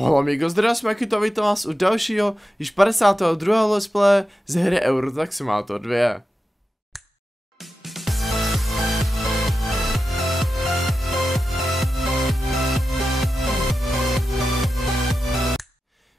Hola amigos, zdravím jsme to vítam vás u dalšího, již 52. let's play z hry Euro Truck Simulator 2.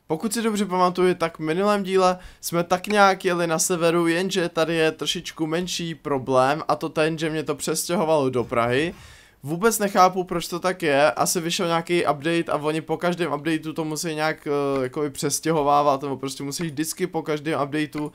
Pokud si dobře pamatuju, tak v minulém díle jsme tak nějak jeli na severu, jenže tady je trošičku menší problém a to ten, že mě to přestěhovalo do Prahy. Vůbec nechápu, proč to tak je, asi vyšel nějaký update a oni po každém updateu to musí nějak uh, jakoby přestěhovávat, nebo prostě musí vždycky po každém updateu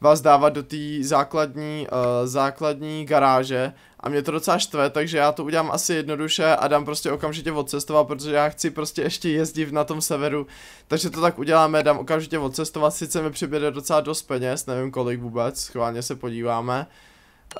vás dávat do té základní, uh, základní garáže. A mě to docela štve, takže já to udělám asi jednoduše a dám prostě okamžitě odcestovat, protože já chci prostě ještě jezdit na tom severu, takže to tak uděláme, dám okamžitě odcestovat, sice mi přibude docela dost peněz, nevím kolik vůbec, schválně se podíváme.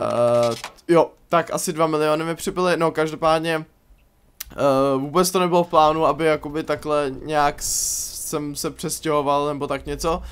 Uh, jo, tak asi 2 miliony mi přibyly, no každopádně uh, vůbec to nebylo v plánu, aby jakoby takhle nějak jsem se přestěhoval nebo tak něco.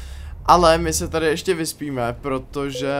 Ale my se tady ještě vyspíme, protože,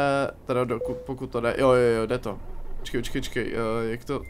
teda dokud, pokud to jde, jo jo jo, jde to. Čekej, čekej, čekej, uh, jak to,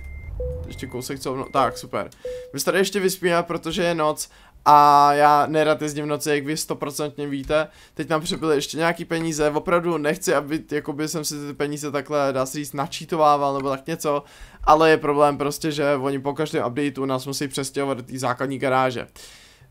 ještě kousek co, no, tak super. My se tady ještě vyspíme, protože je noc a já nerad jezdím v noci, jak vy stoprocentně víte. Teď nám přibyly ještě nějaký peníze, opravdu nechci, aby jakoby jsem si ty peníze takhle, dá se říct, načítovával nebo tak něco, ale je problém prostě, že oni po každém updateu nás musí přestěhovat do té základní garáže.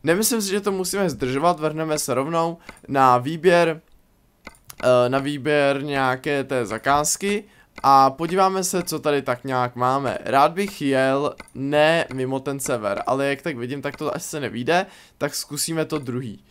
Nemyslím si, že to musíme zdržovat, vrhneme se rovnou na výběr, eh, na výběr nějaké té zakázky a podíváme se, co tady tak nějak máme. Rád bych jel ne mimo ten sever, ale jak tak vidím, tak to asi se nevíde, tak zkusíme to druhý.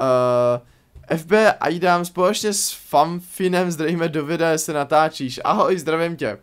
Uh, FB Aidám společně s Famfinem zdravíme do videa, se natáčíš. Ahoj, zdravím tě.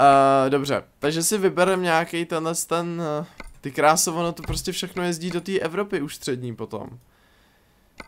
Uh, dobře, takže si vybereme nějaký tenhle ten, uh, ty krásovo, to prostě všechno jezdí do té Evropy už střední potom.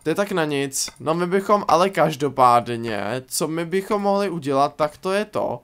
To je tak na nic. No my bychom, ale každopádně, co my bychom mohli udělat, tak to je to,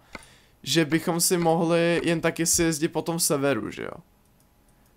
že bychom si mohli jen taky si jezdit po tom severu, že jo.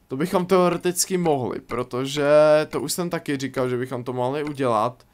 To bychom teoreticky mohli, protože to už jsem taky říkal, že bychom to mohli udělat.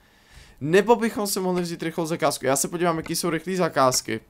Nebo bychom si mohli vzít rychlou zakázku. Já se podívám, jaký jsou rychlé zakázky.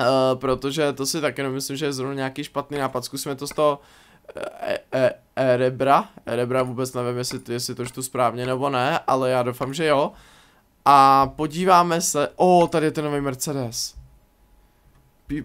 Uh, protože to si taky nemyslím, že je zrovna nějaký špatný nápad. Zkusíme to z toho e, e, Erebra. Erebra vůbec nevím, jestli, jestli to čtu správně nebo ne, ale já doufám, že jo. A podíváme se, o, oh, tady je ten nový Mercedes.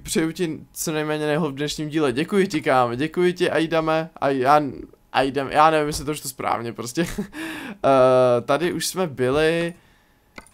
Přeju ti co nejméně neho v dnešním díle. Děkuji ti, kámo, děkuji ti, a jdeme, a já, a jdeme, já nevím, jestli to čtu správně, prostě. uh, tady už jsme byli,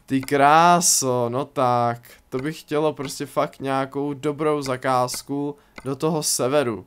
ty kráso, no tak, to bych chtělo prostě fakt nějakou dobrou zakázku do toho severu.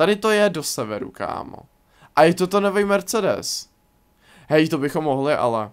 Tady to je do severu, kámo. A je to to nový Mercedes. Hej, to bychom mohli, ale.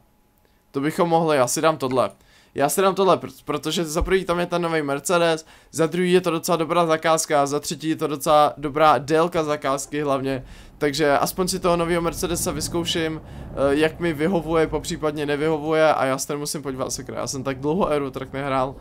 To bychom mohli, já si dám tohle. Já si dám tohle, protože za prvý tam je ten nový Mercedes, za druhý je to docela dobrá zakázka, za třetí je to docela dobrá délka zakázky hlavně, takže aspoň si toho nového Mercedesa vyzkouším, eh, jak mi vyhovuje, popřípadně nevyhovuje a já se musím podívat, sakra, já jsem tak dlouho Euro tak nehrál,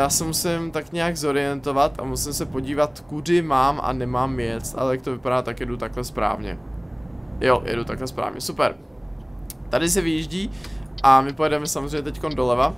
já se musím tak nějak zorientovat a musím se podívat, kudy mám a nemám jet, ale jak to vypadá, tak jedu takhle správně. Jo, jedu takhle správně, super. Tady se vyjíždí a my pojedeme samozřejmě teď doleva.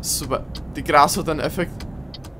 Super, ty kráso, ten efekt,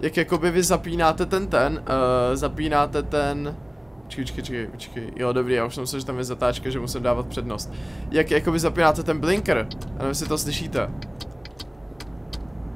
jak jakoby vy zapínáte ten ten, uh, zapínáte ten... Počkej, počkej, počkej, počkej, jo dobrý, já už jsem myslel, že tam je zatáčka, že musím dávat přednost. Jak jakoby zapínáte ten blinker, já nevím, jestli to slyšíte.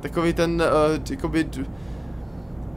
Takový ten, uh, jakoby,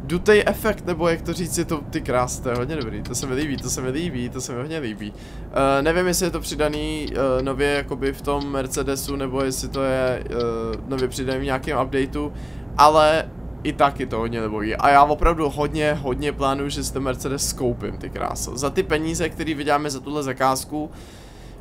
dutej efekt, nebo jak to říct, je to, ty krás, to je hodně dobrý, to se mi líbí, to se mi líbí, to se mi hodně líbí. Uh, nevím, jestli je to přidaný uh, nově jakoby v tom Mercedesu, nebo jestli to je uh, nově přidaný v nějakém updateu, ale i tak je to hodně libový. A já opravdu hodně, hodně plánuju, že si ten Mercedes skoupím, ty kráso. Za ty peníze, které vyděláme za tuhle zakázku,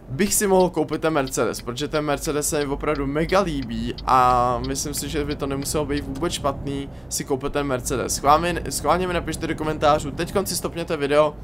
bych si mohl koupit ten Mercedes, protože ten Mercedes se mi opravdu mega líbí a myslím si, že by to nemuselo být vůbec špatný si koupit ten Mercedes. Schválně, schválně mi napište do komentářů, teď si stopněte video,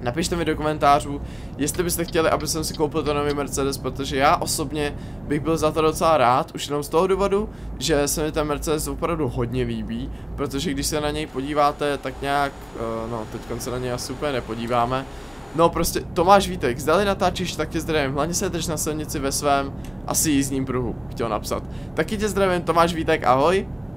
Napište mi do komentářů, jestli byste chtěli, aby jsem si koupil ten nový Mercedes, protože já osobně bych byl za to docela rád, už jenom z toho důvodu, že se mi ten Mercedes opravdu hodně líbí, protože když se na něj podíváte, tak nějak, uh, no teď se na něj asi úplně nepodíváme, No prostě, Tomáš Vítek, zdali natáčíš, tak tě zdravím, hlavně se drž na silnici ve svém asi jízdním pruhu, chtěl napsat. Taky tě zdravím, Tomáš Vítek, ahoj.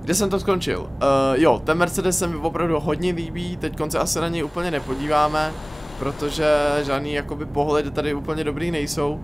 Kde jsem to skončil? Uh, jo, ten Mercedes se mi opravdu hodně líbí, teď se asi na něj úplně nepodíváme. protože žádný jakoby pohledy tady úplně dobrý nejsou.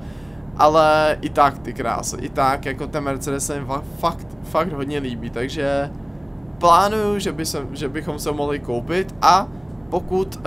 Ale i tak ty krásy, i tak jako ten Mercedes se mi fakt, fakt hodně líbí, takže plánuju, že, by se, že bychom se mohli koupit a pokud uh,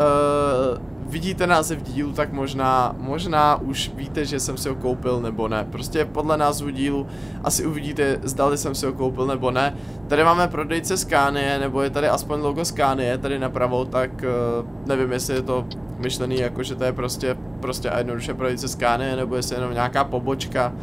vidíte název dílu, tak možná, možná už víte, že jsem si ho koupil nebo ne. Prostě podle názvu dílu asi uvidíte, zdali jsem si ho koupil nebo ne. Tady máme prodejce Scania, nebo je tady aspoň logo Scania, tady napravo, tak uh, nevím, jestli je to myšlený jako, že to je prostě, prostě a jednoduše prodejce Scania, nebo jestli jenom nějaká pobočka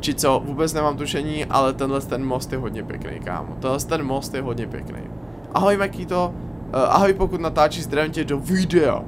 či co, vůbec nemám tušení, ale tenhle ten most je hodně pěkný, kámo. Tenhle ten most je hodně pěkný. Ahoj, Makito. Uh, ahoj, pokud natáčíš, zdravím tě do videa.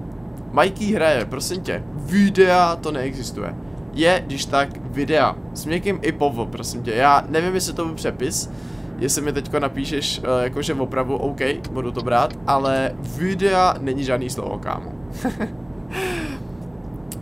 Mikey hraje, prosím tě, videa to neexistuje. Je, když tak, videa. S někým i povo, prosím tě. Já nevím, jestli to byl přepis, jestli mi teďko napíšeš, uh, jakože opravdu OK, budu to brát, ale videa není žádný slovo, kámo.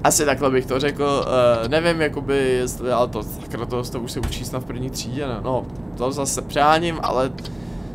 Asi takhle bych to řekl, uh, nevím jakoby, jestli, ale to, takhle to, to už se učí snad v první třídě, no, no to zase přáním, ale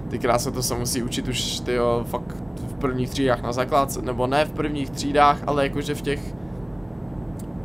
ty krásy to se musí učit už, tyjo, fakt v prvních třídách na základce, nebo ne v prvních třídách, ale jakože v těch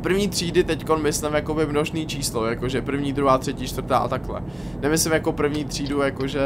první třídy teď myslím jakoby množný číslo, jakože první, druhá, třetí, čtvrtá a takhle. Nemyslím jako první třídu, jakože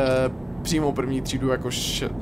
přímo první třídu, jako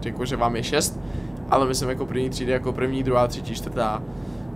jakože vám je šest, ale myslím jako první třídy, jako první, druhá, třetí, čtvrtá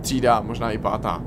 třída, možná i pátá.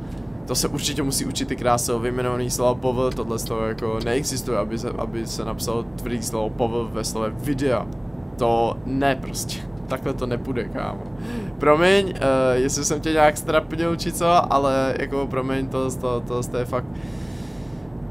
To se určitě musí učit ty krásy, vyjmenovaný slovo povl, tohle slovo jako neexistuje, aby se, aby se napsalo tvrdý slovo povl ve slově videa. To ne prostě. Takhle to nepůjde, kámo. Promiň, uh, jestli jsem tě nějak strapnil či co, ale jako promiň, to, to, to, to je fakt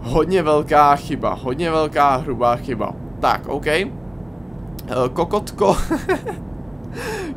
hodně velká chyba, hodně velká hrubá chyba. Tak, OK. Uh, kokotko.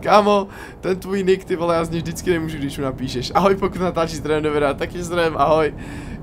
Kámo, ten tvůj nick, ty vole, já z něj vždycky nemůžu, když mu napíšeš. Ahoj, pokud natáčíš zdrojem do videa, taky zdrojem, ahoj.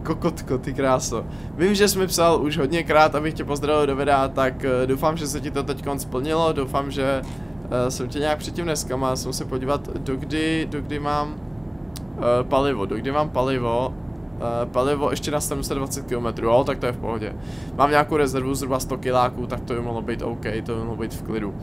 Kokotko, ty kráso. Vím, že jsi mi psal už hodněkrát, abych tě pozdravil do videa, tak uh, doufám, že se ti to teď splnilo, doufám, že uh, jsem tě nějak předtím dneska, jsem se podívat, dokdy, dokdy mám uh, palivo, dokdy mám palivo, uh, palivo ještě na 720 km, jo, tak to je v pohodě. Mám nějakou rezervu zhruba 100 kiláků, tak to by mohlo být OK, to by mohlo být v klidu.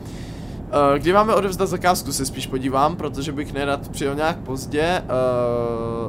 Uh, kdy máme odevzdat zakázku, se spíš podívám, protože bych nerad přijel nějak pozdě.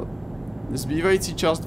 Uh, zbývající čas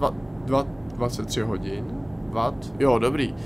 23 hodin. What? Jo, dobrý. Uh,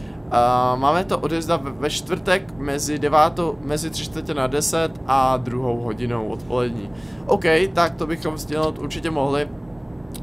máme to odevzdat ve čtvrtek mezi 9, mezi 3 čtvrtě na 10 a druhou hodinou odpolední. OK, tak to bychom sdělat určitě mohli.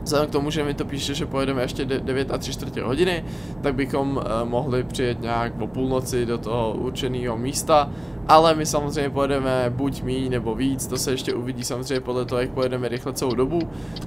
Vzhledem k tomu, že mi to píše, že pojedeme ještě 9 a 3 čtvrtě hodiny, tak bychom uh, mohli přijet nějak po půlnoci do toho určeného místa ale my samozřejmě pojedeme buď míň nebo víc, to se ještě uvidí samozřejmě podle toho, jak pojedeme rychle celou dobu,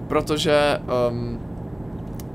protože um,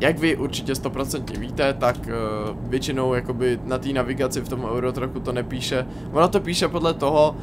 jak vy určitě 100% víte, tak uh, většinou jakoby na té navigaci v tom Eurotraku to nepíše. Ono to píše podle toho,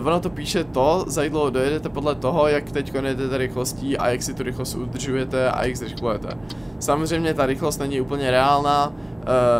uh, ono to píše to, za dlouho dojedete podle toho, jak teď jedete rychlostí a jak si tu rychlost udržujete a jak zrychlujete. Samozřejmě ta rychlost není úplně reálná,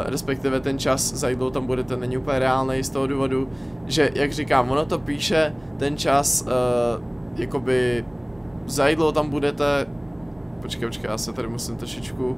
respektive ten čas, za jak dlouho tam budete, není úplně reálný z toho důvodu, že, jak říkám, ono to píše, ten čas, uh, jakoby, za jak dlouho tam budete, počkej, počkej, já se tady musím trošičku, uh,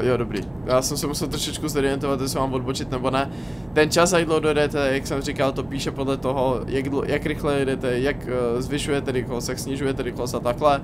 jo, dobrý, já jsem se musel trošičku zorientovat, jestli mám odbočit nebo ne, ten čas, jak dlouho dojedete, jak jsem říkal, to píše podle toho, jak, jak rychle jedete, jak uh, zvyšujete rychlost, jak snižujete rychlost a takhle,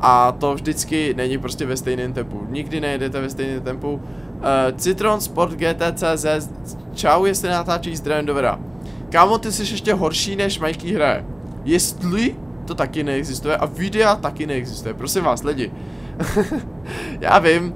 a to vždycky není prostě ve stejném tempu. Nikdy nejedete ve stejném tempu. Uh, Citron Sport GTCZ, čau, jestli natáčíš zdravím do. Kámo, ty jsi ještě horší než Mikey hraje. Jestli to taky neexistuje a videa taky neexistuje, prosím vás lidi. Já vím,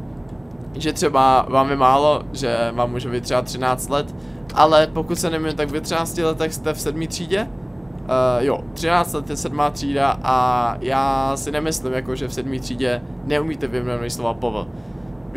že třeba vám je málo, že vám může být třeba 13 let, ale pokud se nemím, tak v 13 letech jste v 7. třídě? Uh, jo, 13 let je 7. třída a já si nemyslím, jako, že v 7. třídě neumíte vyjmenovat slova povl.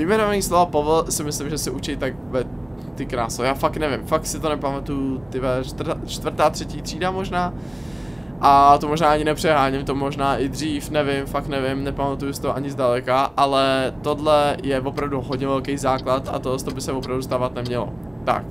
Vyjmenovaný slova povl si myslím, že se učí tak ve ty kráso, já fakt nevím, fakt si to nepamatuju, ty čtvrtá, čtvrtá, třetí třída možná. A to možná ani nepřeháním, to možná i dřív, nevím, fakt nevím, nepamatuju si to ani zdaleka, ale tohle je opravdu hodně velký základ a to, to by se opravdu stávat nemělo. Tak.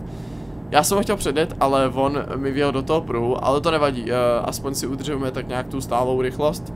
Já jsem ho chtěl předjet, ale on mi vjel do toho pruhu, ale to nevadí, uh, aspoň si udržujeme tak nějak tu stálou rychlost.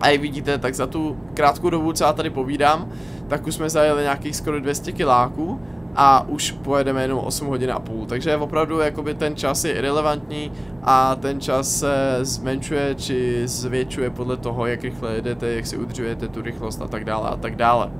A jak vidíte, tak za tu krátkou dobu, co já tady povídám, tak už jsme zajeli nějakých skoro 200 kiláků. A už pojedeme jenom 8 hodin a půl, takže opravdu jakoby ten čas je irrelevantní a ten čas se zmenšuje či zvětšuje podle toho, jak rychle jedete, jak si udržujete tu rychlost a tak dále a tak dále.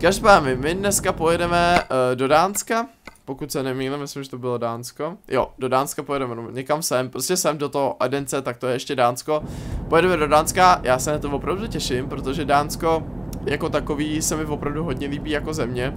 Každopádně, my dneska pojedeme uh, do Dánska, pokud se nemýlím, myslím, že to bylo Dánsko. Jo, do Dánska pojedeme no, někam sem, prostě sem do toho Adence, tak to je ještě Dánsko. Pojedeme do Dánska, já se na to opravdu těším, protože Dánsko jako takový se mi opravdu hodně líbí jako země.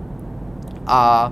A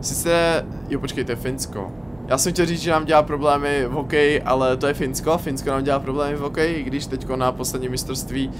sice, jo počkejte, Finsko. Já jsem chtěl říct, že nám dělá problémy v hokeji, ale to je Finsko. Finsko nám dělá problémy v hokeji, i když teďko na poslední mistrovství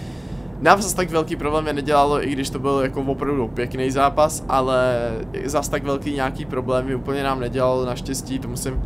nám zase tak velký problém je nedělalo, i když to byl jako opravdu pěkný zápas, ale zase tak velký nějaký problémy úplně nám nedělalo, naštěstí to musím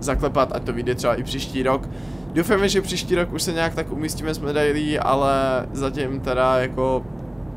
zaklepat, ať to vyjde třeba i příští rok. Doufáme, že příští rok už se nějak tak umístíme s medailí, ale zatím teda jako,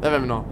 nevím no.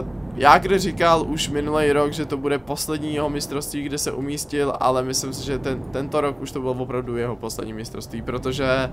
Uh, Jágr říkal už minulý rok, že to bude poslední jeho mistrovství, kde se umístil, ale myslím si, že ten, tento rok už to bylo opravdu jeho poslední mistrovství, protože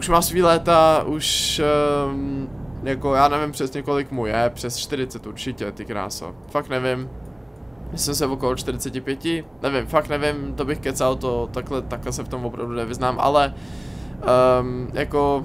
už má svý léta, už um, jako já nevím přesně kolik mu je, přes 40 určitě, ty kráso. Fakt nevím. Myslím se okolo 45, nevím, fakt nevím, to bych kecal, to takhle, takhle se v tom opravdu nevyznám, ale um, jako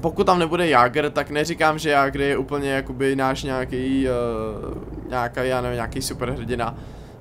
pokud tam nebude Jager, tak neříkám, že Jager je úplně jakoby náš nějaký, uh, nějaká, já nevím, nějaký superhrdina.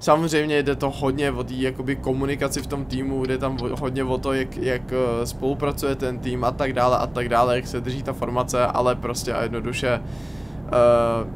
Samozřejmě jde to hodně o té jakoby komunikaci v tom týmu, jde tam hodně o to, jak, jak uh, spolupracuje ten tým a tak dále a tak dále, jak se drží ta formace, ale prostě a jednoduše uh,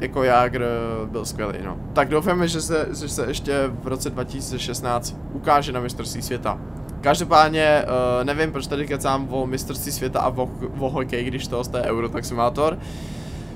jako Jager byl skvělý, no. Tak doufáme, že se, že se ještě v roce 2016 ukáže na mistrovství světa. Každopádně uh, nevím, proč tady kecám o mistrovství světa a o, o hokej, když to je Euro Simulátor.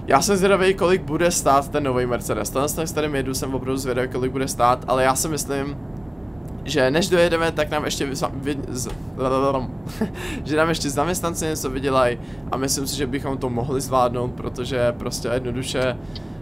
Já jsem zvědavý, kolik bude stát ten nový Mercedes. Tenhle s kterým jedu jsem opravdu zvědavý, kolik bude stát, ale já si myslím, že než dojedeme, tak nám ještě že nám ještě zaměstnanci něco vydělají a myslím si, že bychom to mohli zvládnout, protože prostě jednoduše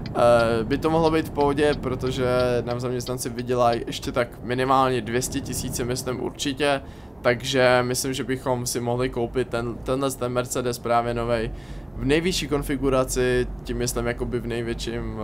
uh, by to mohlo být v pohodě, protože nám zaměstnanci vydělají ještě tak minimálně 200 tisíc, myslím určitě, takže myslím, že bychom si mohli koupit ten, tenhle ten Mercedes právě novej v nejvyšší konfiguraci, tím myslím jakoby v největším, uh,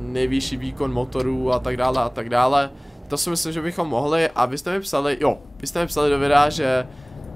nejvyšší výkon motorů a tak dále a tak dále. To si myslím, že bychom mohli a vy jste mi psali, jo, vy jste mi psali do videa, že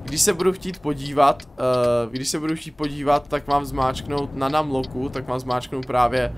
když se budu chtít podívat, uh, když se budu chtít podívat, tak mám zmáčknout na namloku, tak mám zmáčknout právě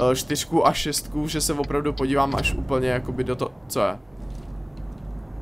uh, čtyřku a šestku, že se opravdu podívám až úplně jakoby do to, co je?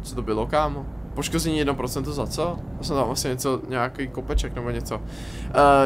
Co to bylo, kámo? Poškození 1% za co? Já jsem tam asi něco, nějaký kopeček nebo něco. Uh,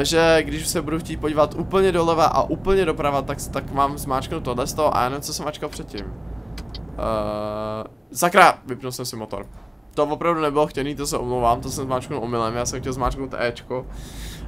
že když se budu chtít podívat úplně doleva a úplně doprava, tak, tak mám zmáčknout tohle z toho a já nevím, co jsem mačkal předtím. Uh, sakra, vypnul jsem si motor. To opravdu nebylo chtěný, to se omlouvám, to jsem zmáčknul omylem, já jsem chtěl zmáčknout Ečko.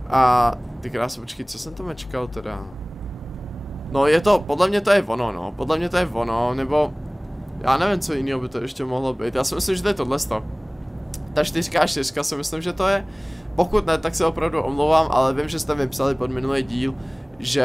A ty krásy, počkej, co jsem tam mačkal teda? No je to, podle mě to je ono, no, podle mě to je ono, nebo já nevím, co jiného by to ještě mohlo být, já si myslím, že to je tohle stop ta 4 4 si myslím, že to je. Pokud ne, tak se opravdu omlouvám, ale vím, že jste mi psali pod minulý díl, že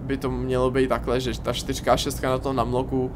by to mělo být takhle, že ta 4 6 na tom namloku, uh,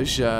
že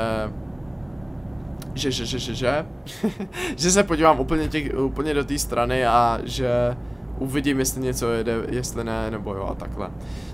že, že, že, že, že, že se podívám úplně, těch, úplně do té strany a že uvidím, jestli něco jede, jestli ne, nebo jo a takhle.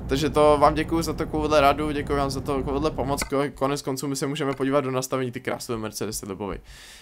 Takže to vám děkuji za takovouhle radu, děkuji vám za takovouhle pomoc, konec konců my se můžeme podívat do nastavení ty krásné Mercedes Libovi.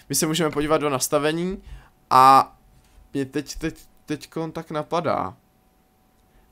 My se můžeme podívat do nastavení a mě teď, teď, teď tak napadá.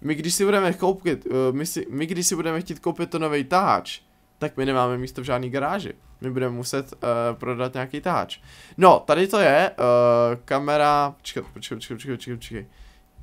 My když si budeme koupit, eh, my, si, my když si budeme chtít koupit to nový táč, tak my nemáme místo v žádný garáži. My budeme muset uh, prodat nějaký táč. No, tady to je uh, kamera, počkej, počkej, počkej, počkej, počkej.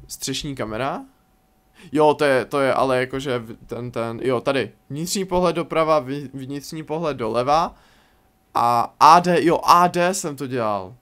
Střešní kamera? Jo, to je, to je ale jakože ten, ten, jo, tady, vnitřní pohled doprava, vnitřní pohled doleva a AD, jo, AD jsem to dělal.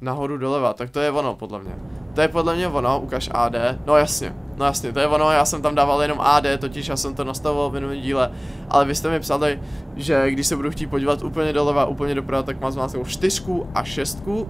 Nahoru doleva, tak to je ono, podle mě. To je podle mě ono, ukaž AD, no jasně, no jasně, to je ono, já jsem tam dával jenom AD, totiž já jsem to nastavoval v minulém díle, ale vy jste mi psali, že když se budu chtít podívat úplně doleva, úplně doprava, tak mám zmáčknout čtyřku a šestku, uh,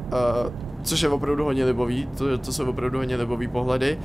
což je opravdu hodně libový, to, to jsou opravdu hodně libový pohledy.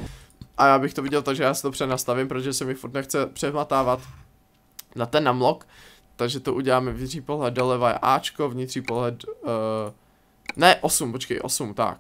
A já bych to viděl tak, že já si to přenastavím, protože se mi furt nechce přehmatávat na ten namlok. Takže to uděláme vnitřní pohled doleva je Ačko, vnitřní pohled, uh, ne 8, počkej, 8, tak.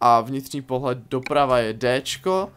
A vnitřní pohled doprava je Dčko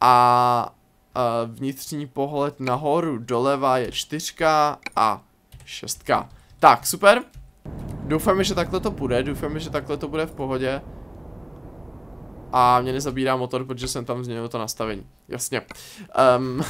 a vnitřní pohled nahoru doleva je čtyřka a šestka. Tak, super. Doufáme, že takhle to půjde, doufáme, že takhle to bude v pohodě. A mě nezabírá motor, protože jsem tam změnil to nastavení. Jasně. Um, uh,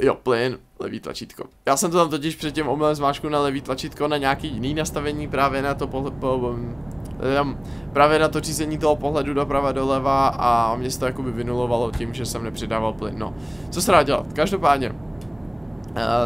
jo, plyn, levý tlačítko. Já jsem to tam totiž předtím omylem zmáčku na levý tlačítko na nějaký jiný nastavení právě na to po, po, um, právě na to řízení toho pohledu doprava doleva a mě se to jakoby vynulovalo tím, že jsem nepřidával plyn. No, co se dá dělat? Každopádně, uh,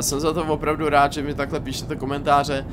jsem za to opravdu rád, že mi takhle píšete komentáře,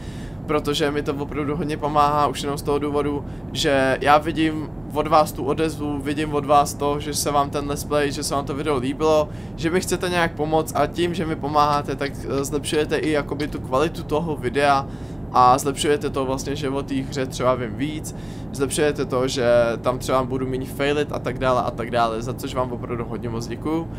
protože mi to opravdu hodně pomáhá už jenom z toho důvodu, že já vidím od vás tu odezvu, vidím od vás to, že se vám ten let's play, že se vám to video líbilo, že mi chcete nějak pomoct a tím, že mi pomáháte, tak eh, zlepšujete i jakoby tu kvalitu toho videa a zlepšujete to vlastně, že o té hře třeba vím víc, zlepšujete to, že tam třeba budu méně failit a tak dále a tak dále, za což vám opravdu hodně moc děkuju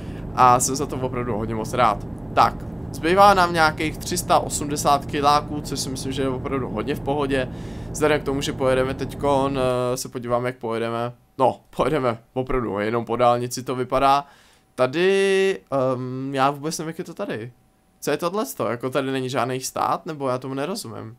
a jsem za to opravdu hodně moc rád. Tak, Zbývá nám nějakých 380 kiláků, což si myslím, že je opravdu hodně v pohodě. Vzhledem k tomu, že pojedeme teď uh, se podíváme, jak pojedeme. No, pojedeme opravdu, jenom po dálnici to vypadá. Tady, um, já vůbec nevím, jak je to tady. Co je tohle? Jako tady není žádný stát, nebo já tomu nerozumím.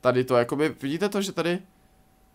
Tady to, jakoby, vidíte to, že tady,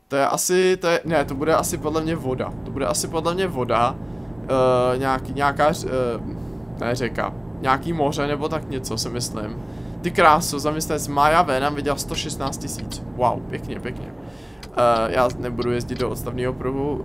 to je asi, to je, ne, to bude asi podle mě voda. To bude asi podle mě voda. Uh, nějaký, nějaká, uh, ne řeka, nějaký moře nebo tak něco, si myslím. Ty kráso, zaměstnanec Maja nám viděl 116 tisíc. Wow, pěkně, pěkně. Uh, já nebudu jezdit do odstavného pruhu, uh,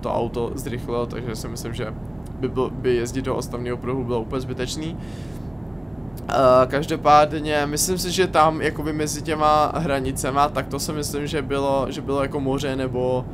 to auto zrychlilo, takže si myslím, že by, byl, by jezdit do odstavného pruhu bylo úplně zbytečný. Uh, každopádně, myslím si, že tam jakoby mezi těma hranicema, tak to si myslím, že bylo, že bylo jako moře nebo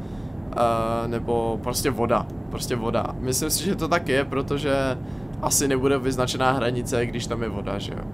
uh, nebo prostě voda, prostě voda. Myslím si, že to tak je, protože asi nebude vyznačená hranice, když tam je voda, že jo.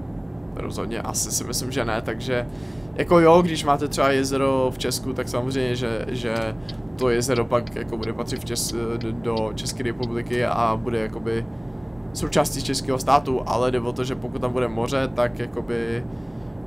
Rozhodně asi si myslím, že ne, takže jako jo, když máte třeba jezero v Česku, tak samozřejmě, že, že to jezero pak jako bude patřit v Čes, do České republiky a bude jakoby součástí českého státu, ale jde o to, že pokud tam bude moře, tak jakoby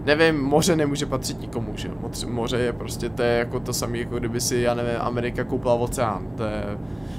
nevím, moře nemůže patřit nikomu, že Moře je prostě, to je jako to samé, jako kdyby si, já nevím, Amerika koupila oceán, to je,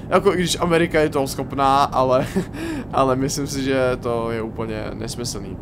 jako když Amerika je toho schopná, ale, ale myslím si, že to je úplně nesmyslný.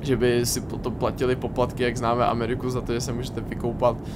Že by si to platili poplatky, jak známe Ameriku, za to, že se můžete vykoupat uh,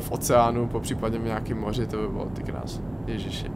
v oceánu, po případě v nějakém moři, to by bylo ty krás. Ježiši.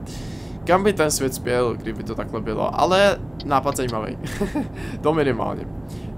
Kam by ten svět spěl, kdyby to takhle bylo, ale nápad zajímavý. to minimálně.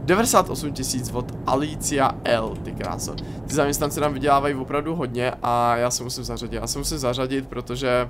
98 tisíc od Alicia L, ty kráso. Ty zaměstnanci nám vydělávají opravdu hodně a já se musím zařadit. Já se musím zařadit, protože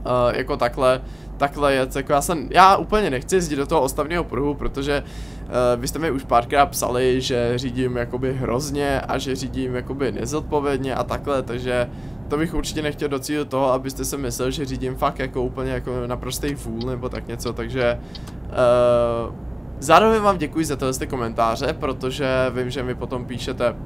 uh, jako takhle, takhle je, jako já jsem, já úplně nechci jezdit do toho ostavního pruhu, protože uh, vy jste mi už párkrát psali, že řídím jakoby hrozně a že řídím jakoby nezodpovědně a takhle, takže to bych určitě nechtěl docílit toho, abyste se myslel, že řídím fakt jako úplně jako naprostý fůl nebo tak něco, takže uh, zároveň vám děkuji za tohle komentáře, protože vím, že mi potom píšete uh,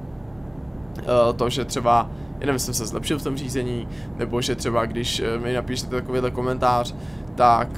to, že třeba jenom jsem se zlepšil v tom řízení, nebo že třeba když eh, mi napíšete takovýhle komentář, tak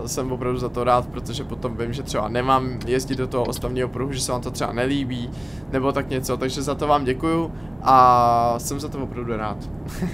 uh, jsem opravdu za to rád, protože potom vím, že třeba nemám jezdit do toho ostavního pruhu, že se vám to třeba nelíbí, nebo tak něco, takže za to vám děkuju a jsem za to opravdu rád.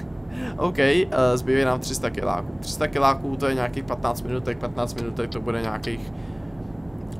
OK, uh, zbývá nám 300 kiláků. 300 kiláků to je nějakých 15 minutek, 15 minutek to bude nějakých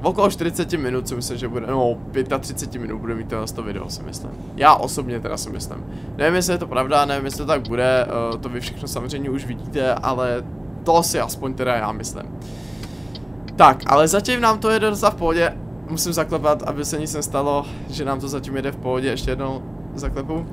okolo 40 minut si myslím, že bude, no 35 minut bude mít to, to video si myslím. Já osobně teda si myslím. Nevím, jestli je to pravda, nevím, jestli to tak bude, uh, to vy všechno samozřejmě už vidíte, ale to si aspoň teda já myslím. Tak, ale zatím nám to jede docela v pohodě. Musím zaklepat, aby se nic nestalo, že nám to zatím jede v pohodě, ještě jednou zaklepu.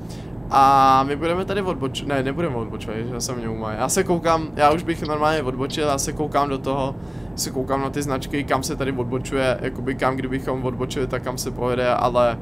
A my budeme tady odbočit, ne, nebudeme odbočovat, že jsem mě umá. Já se koukám, já už bych normálně odbočil, já se koukám do toho, se koukám na ty značky, kam se tady odbočuje, jakoby kam kdybychom odbočili, tak kam se pojede, ale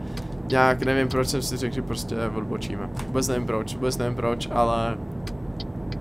nějak nevím proč jsem si řekl, že prostě odbočíme. Vůbec nevím proč, vůbec nevím proč, ale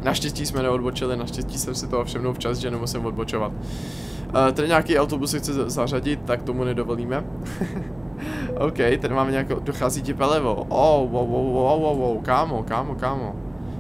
naštěstí jsme neodbočili, naštěstí jsem si toho všimnul včas, že nemusím odbočovat. Uh, tady nějaký autobus chce zařadit, tak tomu nedovolíme. OK, tady máme nějakou, dochází ti pelevo. Oh, wow, wow, wow, wow, wow, kámo, kámo, kámo.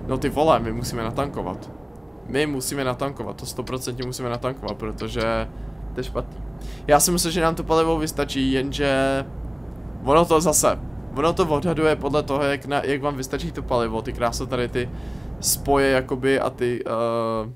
No ty vole, my musíme natankovat. My musíme natankovat, to 100% musíme natankovat, protože to je špatný. Já si myslím, že nám to palivo vystačí, jenže ono to zase, ono to odhaduje podle toho, jak, na, jak vám vystačí to palivo, ty kráso tady ty spoje jakoby a ty, uh,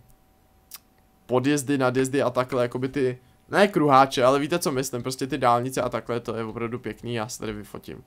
podjezdy, nadjezdy a takhle, jakoby ty, ne kruháče, ale víte co myslím, prostě ty dálnice a takhle, to je opravdu pěkný, já se tady vyfotím.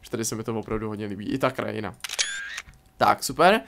Už tady se mi to opravdu hodně líbí, i ta krajina. Tak, super.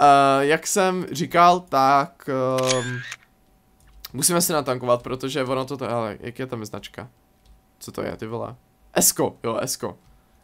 Uh, jak jsem říkal, tak uh, musíme si natankovat, protože ono to, ale jak je tam značka? Co to je, ty vole? Esko, jo, Esko.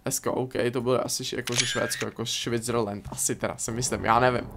Esko, OK, to bylo asi jako ze Švédsko, jako Switzerland, asi teda, si myslím, já nevím.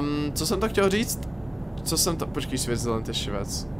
Um, co jsem to chtěl říct? Co jsem to, počkej, Switzerland je Švéd.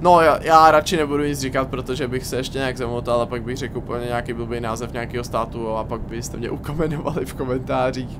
No já, já radši nebudu nic říkat, protože bych se ještě nějak zamotal a pak bych řekl úplně nějaký blbý název nějakého státu a pak byste mě ukomenovali v komentářích.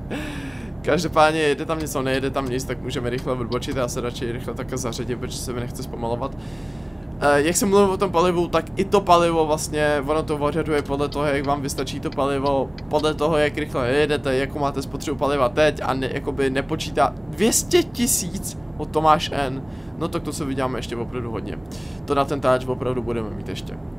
Každopádně jede tam něco, nejede tam nic, tak můžeme rychle odbočit, já se radši rychle také zařadím, protože se mi nechce zpomalovat. Uh, jak jsem mluvil o tom palivu, tak i to palivo vlastně, ono to ořaduje podle toho, jak vám vystačí to palivo, podle toho, jak rychle jedete, jakou máte spotřebu paliva teď a ne, jakoby nepočítá 200 tisíc od Tomáš N. No tak to se vyděláme ještě opravdu hodně. To na ten táč opravdu budeme mít ještě.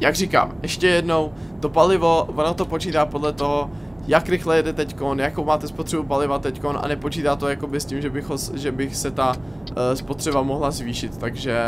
Jak říkám, ještě jednou, to palivo, ono to počítá podle toho, jak rychle jede teďkon, jakou máte spotřebu paliva teďkon a nepočítá to jakoby s tím, že bych, že bych se ta uh, spotřeba mohla zvýšit, takže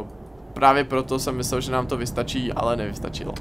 uh, právě proto jsem myslel, že nám to vystačí, ale nevystačilo.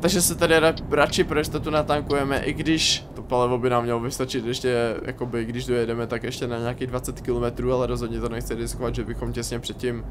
Takže se tady radši pro jistotu natankujeme, i když palivo by nám mělo vystačit ještě, jakoby, když dojedeme, tak ještě na nějakých 20 km, ale rozhodně to nechci riskovat, že bychom těsně předtím,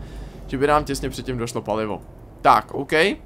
že by nám těsně předtím došlo palivo. Tak, OK. E,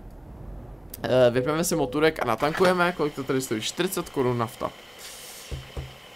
vypneme si motorek a natankujeme, kolik to tady stojí, 40 korun nafta.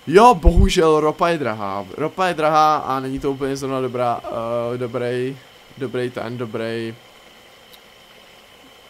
Jo, bohužel, ropa je drahá. Ropa je drahá a není to úplně zrovna dobrá, uh, dobrý, dobrý ten, dobrý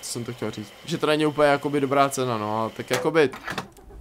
co jsem to chtěl říct. Že to není úplně jakoby dobrá cena, no, tak jakoby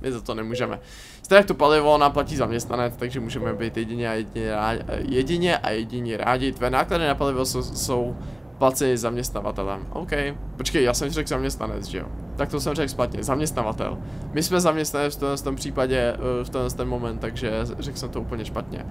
my za to nemůžeme. Stejně jak to palivo nám platí zaměstnanec, takže můžeme být jedině a jedině rádi, jedině a jedině rádi. Tvé náklady na palivo jsou, jsou placeny zaměstnavatelem. OK. Počkej, já jsem řekl zaměstnanec, že jo? Tak to jsem řekl špatně. Zaměstnavatel. My jsme zaměstnanec v tom případě, eh, v tenhle ten moment, takže řekl jsem to úplně špatně.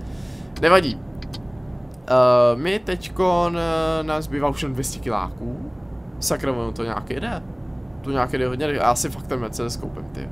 Nevadí. Uh, my teďkon, uh, nám zbývá už jen 200 kiláků. Sakra, to nějak jde. To nějak jde hodně, já si fakt ten Mercedes koupím, ty.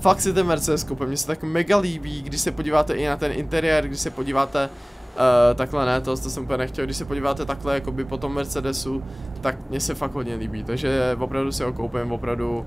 Fakt si ten Mercedes koupím, mně se tak mega líbí, když se podíváte i na ten interiér, když se podíváte Uh, takhle ne, to, to jsem úplně nechtěl, když se podíváte takhle jakoby po tom Mercedesu, tak mně se fakt hodně líbí, takže opravdu si ho koupím, opravdu,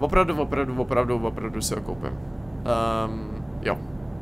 opravdu, opravdu, opravdu, opravdu si ho koupím. Um, jo,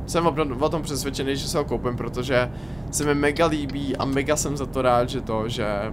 jsem opravdu o tom přesvědčený, že se ho koupím, protože se mi mega líbí a mega jsem za to rád, že to, že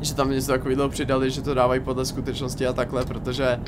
že tam něco takového přidali, že to dávají podle skutečnosti a takhle, protože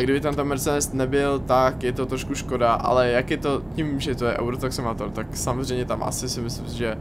kdyby tam ten Mercedes nebyl, tak je to trošku škoda, ale jak je to tím, že to je Eurotaxamator, tak samozřejmě tam asi si myslím, že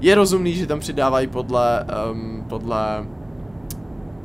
je rozumný, že tam přidávají podle, um, podle,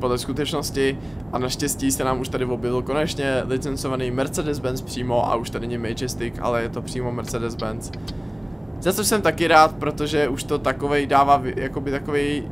podle skutečnosti a naštěstí se nám už tady objevil konečně licencovaný Mercedes-Benz přímo a už tady není Majestic, ale je to přímo Mercedes-Benz. Za co jsem taky rád, protože už to takovej dává jakoby takový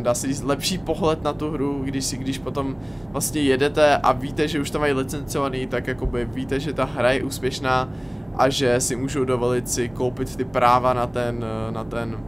dá se říct, lepší pohled na tu hru, když si, když potom vlastně jedete a víte, že už to mají licencovaný, tak jakoby víte, že ta hra je úspěšná a že si můžou dovolit si koupit ty práva na ten, na ten,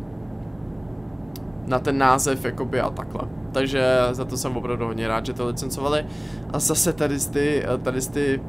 na ten název jakoby a takhle. Takže za to jsem opravdu hodně rád, že to licencovali. A zase tady ty, tady ty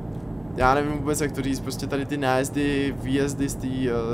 já nevím vůbec jak to říct, prostě tady ty nájezdy, výjezdy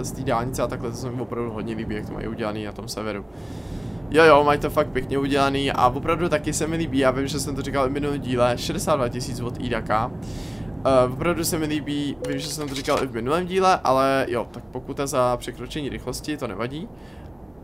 z té dálnice a takhle, to se mi opravdu hodně líbí, jak to mají udělaný na tom severu. Jo jo, mají to fakt pěkně udělaný a opravdu taky se mi líbí, já vím, že jsem to říkal v minulém díle, 62 tisíc od Idaka. Uh, opravdu se mi líbí, vím, že jsem to říkal i v minulém díle, ale jo, tak pokuta za překročení rychlosti, to nevadí.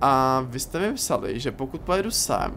A vy jste mi psali, že pokud pojedu sem,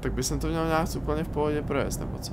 tak by jsem to měl nějak úplně v pohodě projezd, nebo co?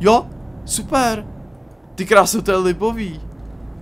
Jo, super! Ty krásu, to je libový.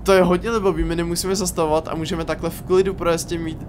To je hodně libový, my nemusíme zastavovat a můžeme takhle v klidu projezdě mít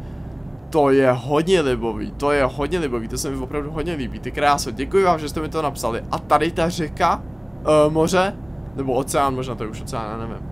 to je hodně libový, to je hodně libový, to se mi opravdu hodně líbí, ty kráso, děkuji vám, že jste mi to napsali. A tady ta řeka, uh, moře, nebo oceán, možná to je už oceán, já nevím.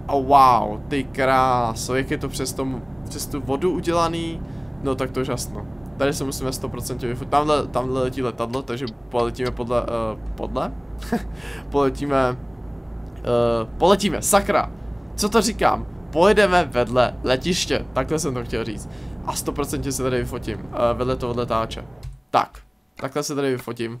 A wow, ty kráso, jak je to přes, tom, přes tu vodu udělaný, no tak to žasno. Tady se musíme 100% vyfotit, tamhle, tamhle letí letadlo, takže poletíme podle, uh, podle? poletíme, uh, poletíme, sakra, co to říkám? Pojedeme vedle letiště, takhle jsem to chtěl říct. A 100% se tady vyfotím, uh, vedle toho letáče. Tak, takhle se tady vyfotím.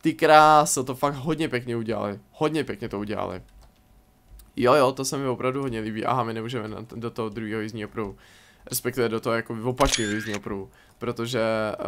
Ty kráso, to fakt hodně pěkně udělali. Hodně pěkně to udělali. Jo, jo, to se mi opravdu hodně líbí. Aha, my nemůžeme na, do toho druhého jízdního pruhu. Respektive do toho jako opačného jízdního pruhu. Protože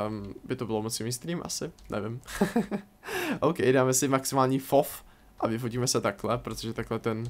um, by to bylo moc stream asi, nevím. OK, dáme si maximální FOV a vyfotíme se takhle, protože takhle ten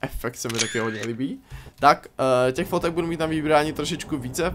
efekt se mi taky hodně líbí. Tak, uh, těch fotek budu mít tam vybrání trošičku více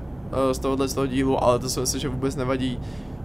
z tohohle z toho dílu, ale to si myslím, že vůbec nevadí.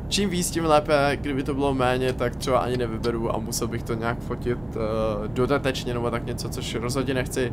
Čím víc, tím lépe, kdyby to bylo méně, tak třeba ani nevyberu a musel bych to nějak fotit uh, dodatečně nebo tak něco, což rozhodně nechci,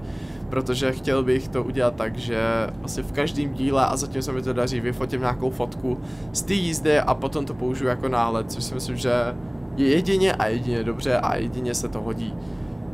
protože chtěl bych to udělat tak, že asi v každém díle a zatím se mi to daří, vyfotím nějakou fotku z té jízdy a potom to použiju jako náhled, což si myslím, že je jedině a jedině dobře a jedině se to hodí.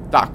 Tak,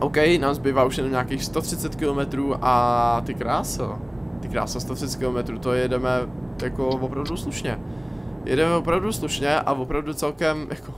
OK, nám zbývá už jenom nějakých 130 km a ty krása, ty krása 130 km, to jedeme jako opravdu slušně. Jedeme opravdu slušně a opravdu celkem, jako,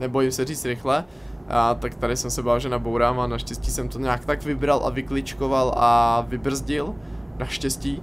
nebojím se říct rychle, a tak tady jsem se bál, že nabourám a naštěstí jsem to nějak tak vybral a vykličkoval a vybrzdil, naštěstí.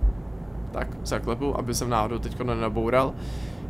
Tak, zaklepu, aby jsem náhodou teďko nenaboural.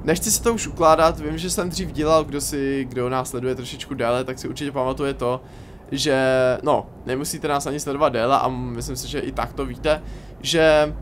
Nechci si to už ukládat, vím, že jsem dřív dělal, kdo si, kdo nás sleduje trošičku déle, tak si určitě pamatuje to, že, no, nemusíte nás ani sledovat déle a myslím si, že i tak to víte, že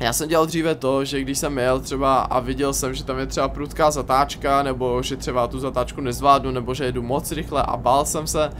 já jsem dělal dříve to, že když jsem jel třeba a viděl jsem, že tam je třeba prudká zatáčka, nebo že třeba tu zatáčku nezvládnu, nebo že jedu moc rychle a bál jsem se,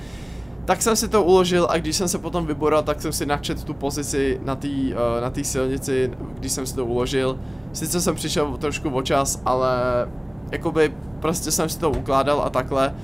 tak jsem si to uložil a když jsem se potom vyboral, tak jsem si načet tu pozici na té uh, na silnici, když jsem si to uložil. Sice jsem přišel trošku o čas, ale jakoby prostě jsem si to ukládal a takhle.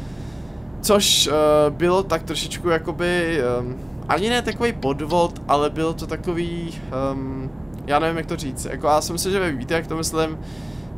Což uh, bylo tak trošičku jakoby, um, ani ne takový podvod, ale bylo to takový, um, já nevím jak to říct, jako já si myslím, že víte jak to myslím,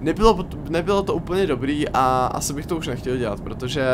nebylo, nebylo to úplně dobrý a asi bych to už nechtěl dělat, protože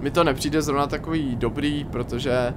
mi to nepřijde zrovna takový dobrý, protože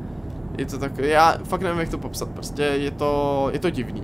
je to takový, já fakt nevím jak to popsat, prostě je to, je to divný.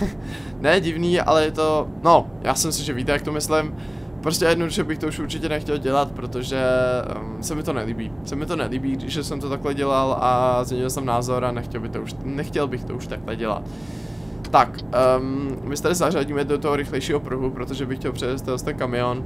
ne divný, ale je to, no, já si, že víte jak to myslím, Prostě jednoduše bych to už určitě nechtěl dělat, protože um, se mi to nelíbí. Se mi to nelíbí, když jsem to takhle dělal a změnil jsem názor a nechtěl, by to už, nechtěl bych to už takhle dělat. Tak, um, my se tady zařadíme do toho rychlejšího pruhu, protože bych chtěl přejezd ten kamion.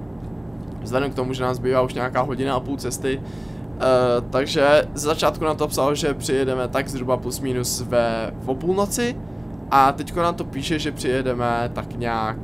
Vzhledem k tomu, že nás zbývá už nějaká hodina a půl cesty. Uh, takže z začátku nám to psalo, že přijedeme tak zhruba plus minus ve v půlnoci. A teďko nám to píše, že přijedeme tak nějak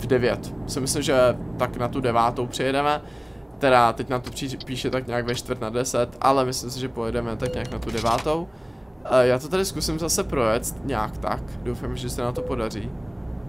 v 9. Si myslím, že tak na tu devátou přijedeme. Teda teď na to píše tak nějak ve čtvrt na 10, ale myslím si, že pojedeme tak nějak na tu devátou. Uh, já to tady zkusím zase projet nějak tak. Doufám, že se na to podaří.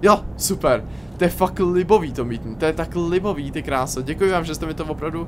Jo, super. To je fakt libový to mít. To je tak libový, ty krása. Děkuji vám, že jste mi to opravdu...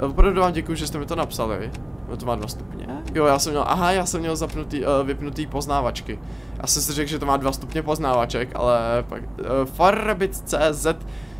Opravdu vám děkuji, že jste mi to napsali. No to má dva stupně. Jo, já jsem měl, aha, já jsem měl zapnutý, uh, vypnutý poznávačky. Já jsem si řekl, že to má dva stupně poznávaček, ale pak, uh, Farbit.cz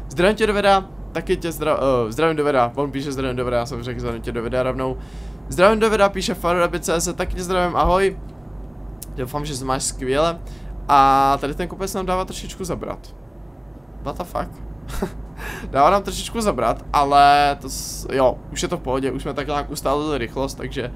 Zdravím tě do videa, taky tě zdra, uh, zdravím do videa, on píše zdravím do videa, já jsem řekl zdravím tě do videa rovnou. Zdravím do videa, píše Farbit.cz, taky tě zdravím, ahoj. Doufám, že se máš skvěle. A tady ten kopec nám dává trošičku zabrat. What the fuck? dává nám trošičku zabrat, ale to, jo, už je to v pohodě, už jsme tak nějak ustálili rychlost, takže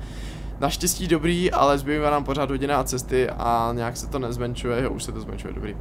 naštěstí dobrý, ale zbývá nám pořád hodina cesty a nějak se to nezmenšuje, jo, už se to zmenšuje, dobrý.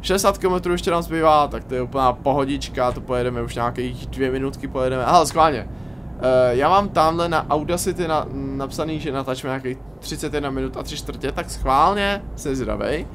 60 km ještě nám zbývá, tak to je úplná pohodička, to pojedeme už nějakých dvě minutky pojedeme, ale schválně. Uh, já mám tamhle na Audacity na, napsaný, že natáčíme nějakých 31 minut a 3 čtvrtě, tak schválně se zdravej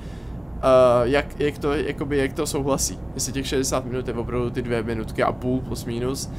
uh, jak, jak, to, jakoby, jak to souhlasí. Jestli těch 60 minut je opravdu ty dvě minutky a půl plus minus.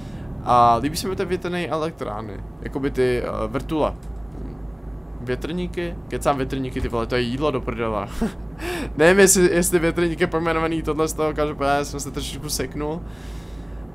A líbí se mi ty větrné elektrárny, jakoby ty uh, vrtule. Větrníky? Kecám větrníky, ty vole, to je jídlo do prdela. Nevím, jestli, jestli větrník je pojmenovaný tohle z toho, každopádně jsem se trošičku seknul.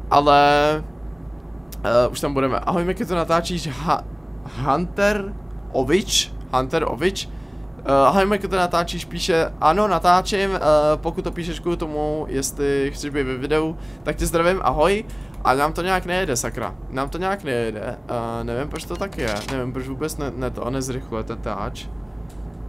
Ale... Uh, už tam budeme. Ahoj, Miky, to natáčíš ha Hunter Ovič? Hunter Ovič? Uh, ahoj Mike, to natáčíš, píše, ano, natáčím, uh, pokud to píšeš kvůli tomu, jestli chceš být ve videu, tak tě zdravím, ahoj. A nám to nějak nejede, sakra. Nám to nějak nejede. Uh, nevím, proč to tak je. Nevím, proč vůbec ne, ne to nezrychluje ten táč.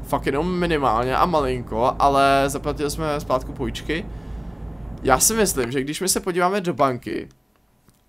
Fakt jenom minimálně a malinko, ale zaplatili jsme zpátku půjčky. Já si myslím, že když my se podíváme do banky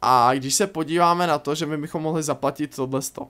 a když se podíváme na to, že my bychom mohli zaplatit tohle 100.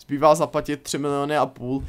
Zbývá zaplatit 3 miliony a půl,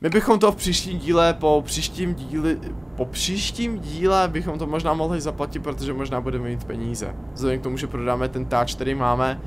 my bychom to v příštím díle, po příštím díle, po příštím díle bychom to možná mohli zaplatit, protože možná budeme mít peníze. Vzhledem k tomu, že prodáme ten táč, který máme,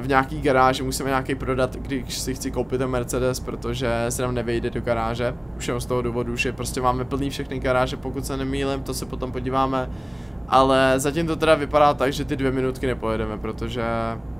v nějaký garáži, musíme nějaký prodat, když si chci koupit ten Mercedes, protože se nám nevejde do garáže. Už jenom z toho důvodu, že prostě máme plný všechny garáže, pokud se nemýlím, to se potom podíváme. Ale zatím to teda vypadá tak, že ty dvě minutky nepojedeme, protože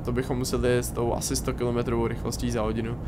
to bychom museli s tou asi 100 km rychlostí za hodinu.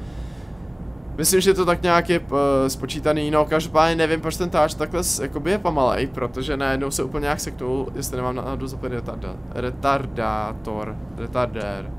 Myslím, že to tak nějak je uh, spočítaný, no každopádně nevím, proč ten táč takhle jakoby je pomalej, protože najednou se úplně nějak seknul, jestli nemám na na zapojit retarda, retardátor, retardér.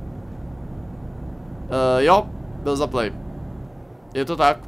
Uh, jo, byl zaplay. Je to tak.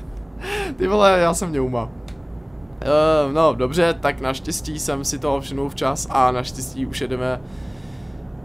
Ty vole, já jsem neuma. Uh, no, dobře, tak naštěstí jsem si to všimnul včas a naštěstí už jedeme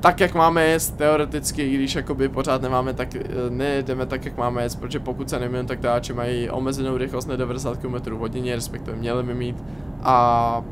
tak, jak máme jet, teoreticky, když jakoby pořád nemáme tak, eh, nejedeme tak, jak máme jet, protože pokud se nemím, tak dáči mají omezenou rychlost na 90 km hodině, respektive měli by mít. A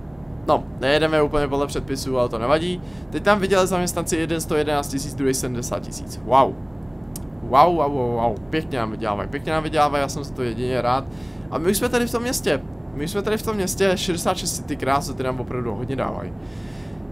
no, nejedeme úplně podle předpisů, ale to nevadí. Teď tam viděli zaměstnanci jeden 111 tisíc, druhý 70 tisíc. Wow. Wow, wow, wow, wow, pěkně nám vydělávají, pěkně nám vydělávají, já jsem si to jedině rád. A my už jsme tady v tom městě, my jsme tady v tom městě, 66 ty krásy, ty nám opravdu hodně dávají.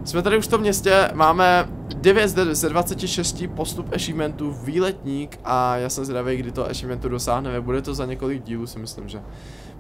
Jsme tady už v tom městě, máme 9 ze 26 postup achievementů výletník a já jsem zvědavý, kdy to achievementu dosáhneme, bude to za několik dílů si myslím, že.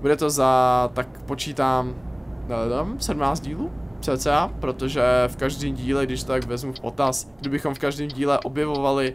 Bude to za, tak počítám, nevím, 17 dílů? cca, protože v každém díle, když tak vezmu v potaz, kdybychom v každém díle objevovali,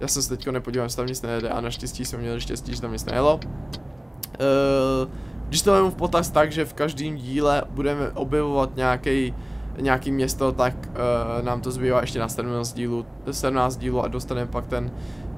já jsem se teďko nepodívám, že tam nic nejede a naštěstí jsme měli štěstí, že tam nic nejelo. Uh, když to vezmu v potaz tak, že v každém díle budeme objevovat nějaký nějaký město, tak uh, nám to zbývá ještě na 17 dílů, 17 dílů a dostaneme pak ten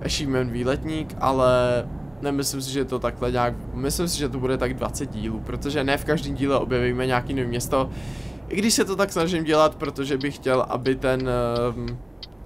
achievement výletník, ale nemyslím si, že to takhle nějak, myslím si, že to bude tak 20 dílů, protože ne v každém díle objevíme nějaký nové město, i když se to tak snažím dělat, protože bych chtěl, aby ten, uh,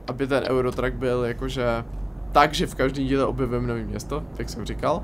aby ten Eurotrack byl jakože tak, že v každém díle objevíme nové město, jak jsem říkal.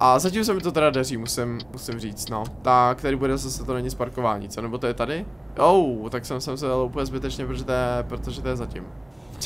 A zatím se mi to teda daří, musím, musím říct, no. Tak, tady bude zase to není sparkování, co? Nebo to je tady? Oh, tak jsem, jsem se dal úplně zbytečně, protože to je, protože to je zatím.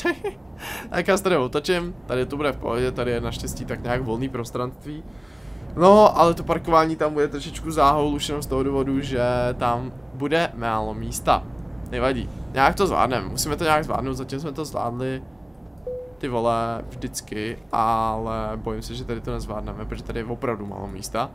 tak já se tady otočím, tady to bude v pohodě, tady je naštěstí tak nějak volný prostranství. No, ale to parkování tam bude trošičku záhul už jenom z toho důvodu, že tam bude málo místa. Nevadí, nějak to zvládneme, musíme to nějak zvládnout, zatím jsme to zvládli ty vole vždycky, ale bojím se, že tady to nezvládneme, protože tady je opravdu málo místa.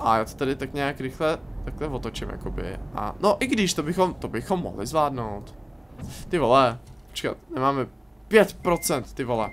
A já to tady tak nějak rychle takhle otočím, jakoby. A no i když, to bychom, to bychom mohli zvládnout. Ty vole, počkat, nemáme 5%, ty vole.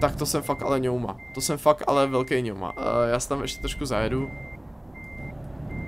Tak to jsem fakt ale ňouma. To jsem fakt ale velký ňouma. Uh, já se tam ještě trošku zajedu.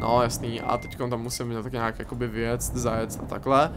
No jasný, a teď tam musím tak nějak jakoby vyjet, zajet a takhle.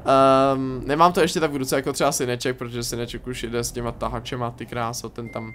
Um, nemám to ještě tak v ruce jako třeba Syneček, protože Syneček už jde s těma tahačema, ty kráso, ten tam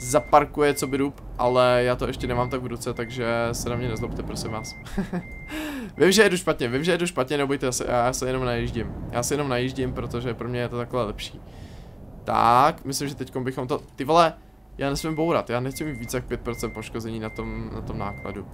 zaparkuje co by dub, ale já to ještě nemám tak v ruce, takže se na mě nezlobte, prosím vás. vím, že jedu špatně, vím, že jedu špatně, nebojte se, já se jenom najíždím. Já se jenom najíždím, protože pro mě je to takhle lepší. Tak, myslím, že teď bychom to, ty vole, já nesmím bourat, já nechci mít více jak 5% poškození na tom, na tom nákladu.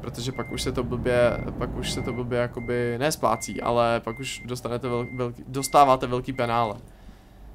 Protože pak už se to blbě, pak už se to blbě jakoby, nesplácí, ale pak už dostanete vel, velký, dostáváte velký penále.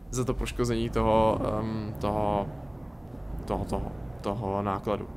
Za to poškození toho, um, toho toho, toho, toho nákladu.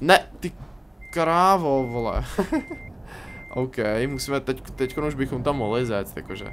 Ne, ty krávo, vole. OK, musíme teď, teď už bychom tam mohli zjet, jakože.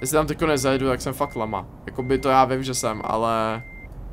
Jestli tam teďko nezajedu, tak jsem fakt lama. Jakoby to já vím, že jsem, ale...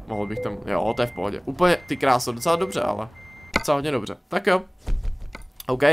Mohl bych tam, jo, to je v pohodě. Úplně, ty kráso, docela dobře, ale. Docela hodně dobře. Tak jo. OK,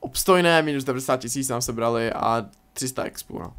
obstojné, minus 90 tisíc nám sebrali a 300 expu, no.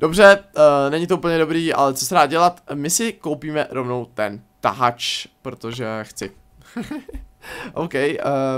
Dobře, uh, není to úplně dobrý, ale co se dá dělat? My si koupíme rovnou ten tahač, protože chci. OK, uh,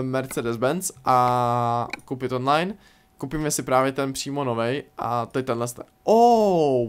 Mercedes-Benz a koupit online. Koupíme si právě ten přímo novej a to je tenhle. Oh!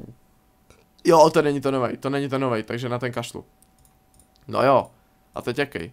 Jo, to není to novej, to není to novej, takže na ten kašlu. No jo, a teď jaký?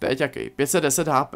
Teď jaký? 510 HP?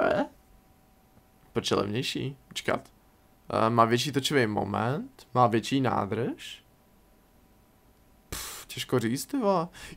Proč je levnější? Počkat. Uh, má větší točivý moment, má větší nádrž. Těžko říct, ty.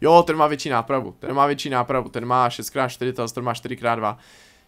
Jo, ten má větší nápravu, ten má větší nápravu, ten má 6x4, ten má 4x2.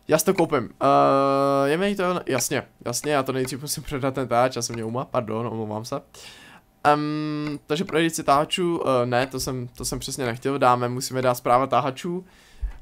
Já si to koupím. Uh, je mi to, jasně, jasně, já to nejdřív musím předat ten táč, já jsem mě uma, pardon, omlouvám se. Um, takže pro edici táhačů, uh, ne, to jsem, to jsem přesně nechtěl, dáme, musíme dát zpráva táhačů.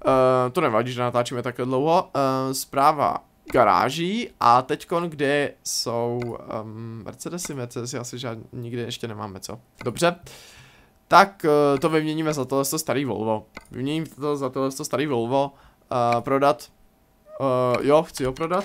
Uh, to nevadí, že natáčíme takhle dlouho. Uh, zpráva garáží a teďkon, kde jsou um, Mercedesy, Mercedesy asi žádný, nikdy ještě nemáme, co? Dobře. Tak uh, to vyměníme za tohle starý Volvo. Vyměním to za tohle starý Volvo. Uh, prodat. Uh, jo, chci ho prodat.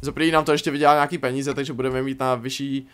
Zaprý nám to ještě vydělá nějaký peníze, takže budeme mít na vyšší,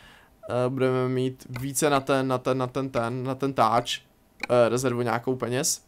uh, budeme mít více na ten, na ten, na ten, ten, na ten táč, uh, rezervu nějakou peněz.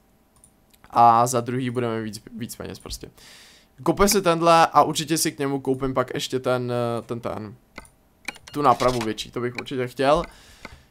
A za druhý budeme víc, víc peněz prostě. Koupím si tenhle a určitě si k němu koupím pak ještě ten, uh, ten, ten, tu nápravu větší, to bych určitě chtěl.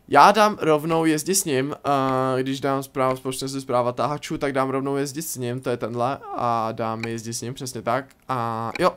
Já dám rovnou jezdit s ním, uh, když dám zprávu, společně si zpráva tahačů, tak dám rovnou jezdit s ním, to je tenhle, a dám jezdit s ním, přesně tak. A jo,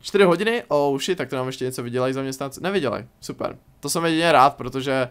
4 hodiny? Oh shit, tak to nám ještě něco vydělají zaměstnanci. Nevydělají, super. To jsem jedině rád, protože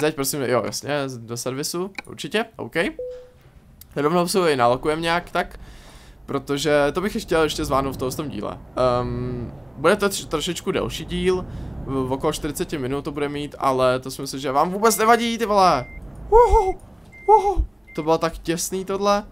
zeď prosím, jo jasně, do servisu, určitě, OK. Rovnou se ji nalokujem nějak tak, protože to bych chtěl ještě zvládnout v tom díle. Um, bude to trošičku delší díl, v okolo 40 minut to bude mít, ale to si myslím, že vám vůbec nevadí, ty vole. Uhu, uhu. To bylo tak těsný tohle.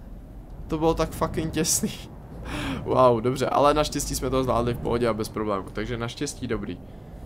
To bylo tak fucking těsný. wow, dobře, ale naštěstí jsme to zvládli v pohodě a bez problémů, takže naštěstí dobrý.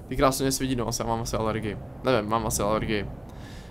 Ty krásně svidí nos, já mám asi alergii. Nevím, mám asi alergii.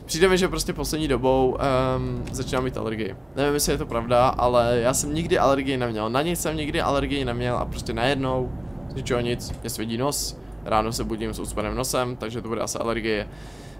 Přijde mi, že prostě poslední dobou um, začínám mít alergii. Nevím, jestli je to pravda, ale já jsem nikdy alergii neměl. Na nic jsem nikdy alergii neměl a prostě najednou, z ničeho nic, mě svidí nos. Ráno se budím s úspaným nosem, takže to bude asi alergie.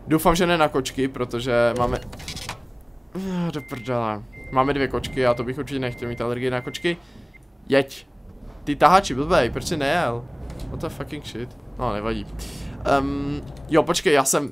Doufám, že ne na kočky, protože máme... Ah, do prdele. Máme dvě kočky a to bych určitě nechtěl mít alergie na kočky. Jeď. Ty tahači, blbej, proč jsi nejel? What the fucking shit. No, nevadí. Um, jo, počkej, já jsem...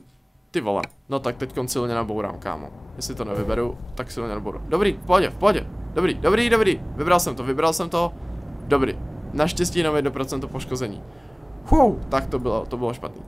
Ty vole. No tak teď silně nabourám, kámo. Jestli to nevyberu, tak silně nabourám. Dobrý, v pohodě, v pohodě. Dobrý, dobrý, dobrý. Vybral jsem to, vybral jsem to. Dobrý. Naštěstí jenom 1% poškození. Huh, tak to bylo, to bylo špatný.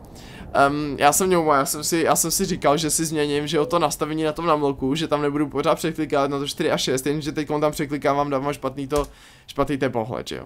Um, já jsem měl, já jsem, si, já jsem si říkal, že si změním, že o to nastavení na tom namloku, že tam nebudu pořád překlikat na to 4 a 6, jenže teď tam překlikávám, dávám špatný to, špatný ten pohled, že jo.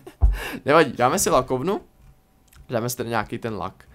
Nevadí, dáme si lakovnu, dáme si tady nějaký ten lak.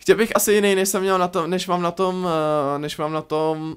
Chtěl bych asi jiný, než jsem měl na tom, než mám na tom, uh, než mám na tom,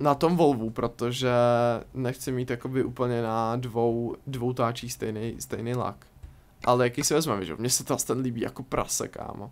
na tom Volvu, protože nechci mít jakoby úplně na dvou, dvou táčích stejný, stejný lak. Ale jaký si vezmeme, že? Mně se to ten líbí jako prase, kámo.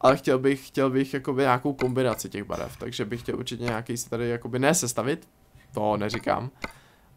Ale chtěl bych, chtěl bych jakoby nějakou kombinaci těch barev, takže bych chtěl určitě nějaký si tady jakoby ne sestavit, to neříkám,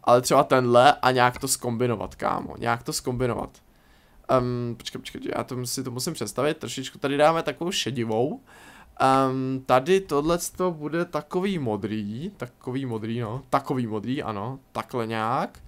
ale třeba tenhle a nějak to skombinovat, kámo, nějak to skombinovat. Um, počkej, počkej, já to, si to musím představit, trošičku tady dáme takovou šedivou. Um, tady tohle to bude takový modrý, takový modrý, no, takový modrý, ano, takhle nějak.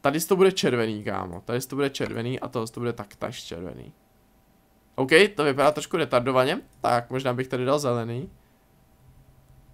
Tady to bude červený, kámo. Tady to bude červený a tohle to bude taktaž červený. OK, to vypadá trošku retardovaně. Tak, možná bych tady dal zelený.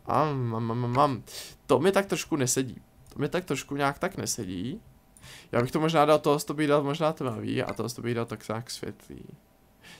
Am, mam, mam, mam. To mi tak trošku nesedí. To mi tak trošku nějak tak nesedí. Já bych to možná dal, tohle to bych dal možná tmavý a tohle to bych dal tak světlý.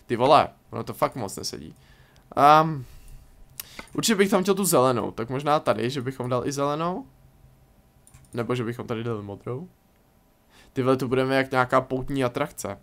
Ty vole, ono to fakt moc nesedí. Um, určitě bych tam chtěl tu zelenou, tak možná tady, že bychom dal i zelenou. Nebo že bychom tady dali modrou. Tyhle tu budeme jak nějaká poutní atrakce.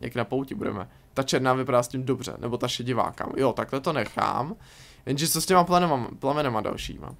Jak na pouti budeme. Ta černá vypadá s tím dobře, nebo ta šedivá, kam. Jo, takhle to nechám. Jenže co s těma plamenama dalšíma?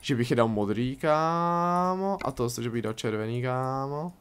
Že bych je dal modrý, kámo. A to, že bych dal červený, kámo.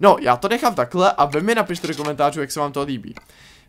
No, já to nechám takhle a vy mi napište do komentářů, jak se vám to líbí.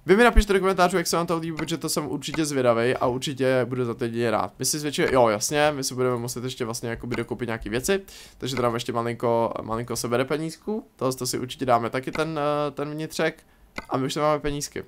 Vy mi napište do komentářů, jak se vám to líbí, protože to jsem určitě zvědavý a určitě budu za to jedině rád. My si zvětšuje, jo jasně, my si budeme muset ještě vlastně jakoby dokupit nějaké věci, takže to ještě malinko, malinko sebere penízku, tohle to si určitě dáme taky ten, eh, ten vnitřek a my už máme penízky.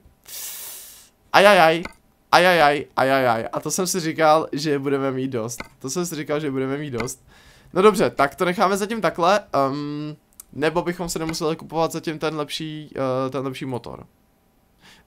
Ajajaj, ajajaj, ajajaj, a to jsem si říkal, že budeme mít dost, to jsem si říkal, že budeme mít dost. No dobře, tak to necháme zatím takhle, um, nebo bychom se nemuseli kupovat zatím ten lepší, uh, ten lepší motor.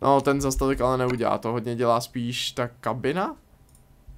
No, ten zase tolik ale neudělá, to hodně dělá spíš ta kabina?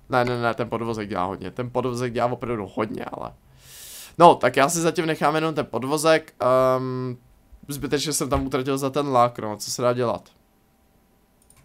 Ne, ne, ne, ten podvozek dělá hodně, ten podvozek dělá opravdu hodně, ale... No, tak já si zatím nechám jenom ten podvozek, um, zbytečně jsem tam utratil za ten lak, no, co se dá dělat?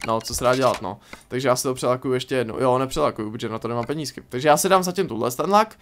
No, co se dá dělat, no. Takže já si to přelakuju ještě jednou. Jo, nepřelakuju, protože na to nemám penízky. Takže já si dám zatím tuhle ten lak.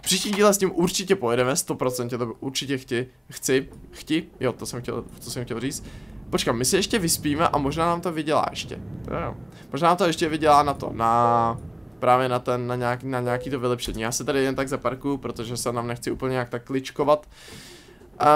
Příští díle s tím určitě pojedeme, 100%, to určitě chti, chci, chti, jo, to jsem chtěl, to jsem chtěl říct. Počkám, my si ještě vyspíme a možná nám to vydělá ještě. Jo. Možná nám to ještě vydělá na to, na... právě na, ten, na, nějak, na nějaký to vylepšení. Já se tady jen tak zaparkuju, protože se nám nechci úplně nějak tak kličkovat.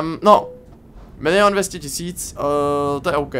Um, no, milion dvěstě tisíc, uh, to je OK,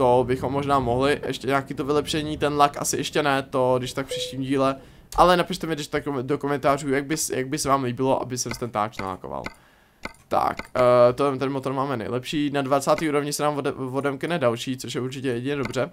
to bychom možná mohli, ještě nějaký to vylepšení, ten lak asi ještě ne, to když tak v příštím díle. Ale napište mi když tak do komentářů, jak by, jak by se vám líbilo, aby jsem ten táč nalakoval. Tak, uh, to, ten motor máme nejlepší, na 20. úrovni se nám vode, vodemkne další, což je určitě jedině dobře.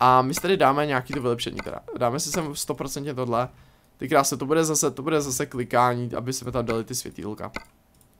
A my si tady dáme nějaký to vylepšení teda, dáme si sem 100% tohle. Ty krásy, to bude zase, to bude zase klikání, aby jsme tam dali ty světýlka.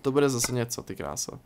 To bude zase něco, ty krása.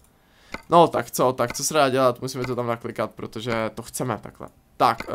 No tak co, tak co se dá dělat, musíme to tam naklikat, protože to chceme takhle. Tak, uh,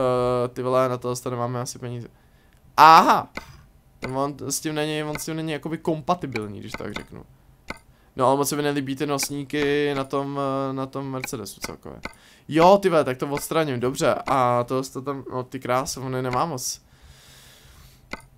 ty vole, na to nemáme asi peníze. Aha! On s tím není, on s tím není jakoby kompatibilní, když tak řeknu. No ale moc se mi nelíbí ty nosníky na tom, eh, na tom Mercedesu celkově. Jo, ty tak to odstraním, dobře. A to, to tam, no ty krásy, on nemá moc.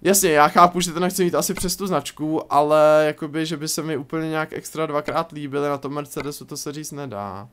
Jasně, já chápu, že to nechci mít asi přes tu značku, ale jakoby, že by se mi úplně nějak extra dvakrát líbily na tom Mercedesu, to se říct nedá.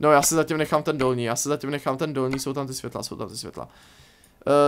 No, já si zatím nechám ten dolní, já si zatím nechám ten dolní, jsou tam ty světla, jsou tam ty světla. Uh,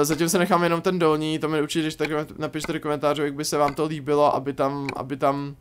zatím se nechám jenom ten dolní, to mi určitě, když tak napište do komentářů, jak by se vám to líbilo, aby tam, aby tam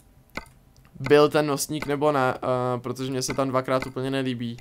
byl ten nosník nebo ne, uh, protože mě se tam dvakrát úplně nelíbí.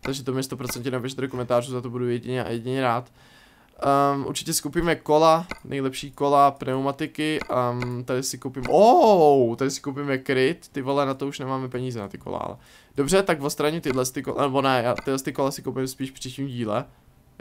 Takže to mi 100% napište do komentářů, za to budu jedině a jedině rád. Um, určitě si koupíme kola, nejlepší kola, pneumatiky, um, tady si koupím, oh, tady si koupíme kryt, ty vole, na to už nemáme peníze na ty kola, ale. Dobře, tak odstraním tyhle ty kola, nebo ne, já tyhle ty kola si koupím spíš v příštím díle.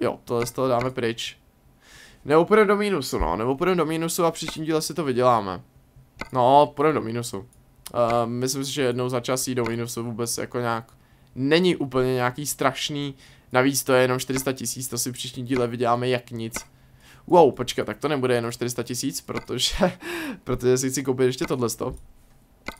Jo, tohle z toho dáme pryč. Nebo půjdeme do mínusu, no, nebo půjdeme do mínusu a příštím díle si to vyděláme. No, půjdeme do mínusu. Uh, myslím si, že jednou za čas jít do mínusu vůbec jako nějak není úplně nějaký strašný Navíc to je jenom 400 tisíc, to si v příštím díle vyděláme jak nic. Wow, počkej, tak to nebude jenom 400 tisíc, protože, protože si chci koupit ještě tohle.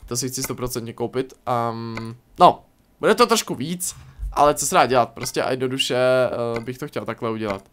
To si chci 100% koupit. Um, no, bude to trošku víc, ale co se dá dělat, prostě a do duše uh, bych to chtěl takhle udělat.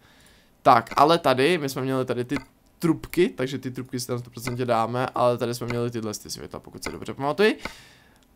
Tak, ale tady, my jsme měli tady ty trubky, takže ty trubky si tam 100% dáme, ale tady jsme měli tyhle ty světla, pokud se dobře pamatuji.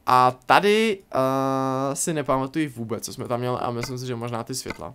A tady uh, si nepamatuji vůbec, co jsme tam měli a myslím si, že možná ty světla.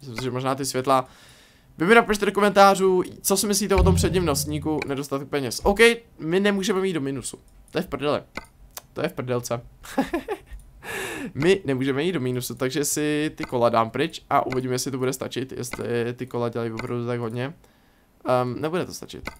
Myslím si, že možná ty světla. Vy mi napište do komentářů, co si myslíte o tom předním nosníku nedostatek peněz. OK, my nemůžeme mít do minusu. To je v prdele. To je v prdelce. my nemůžeme jít do minusu, takže si ty kola dám pryč a uvidíme, jestli to bude stačit, jestli ty kola dělají opravdu tak hodně. Um, nebude to stačit.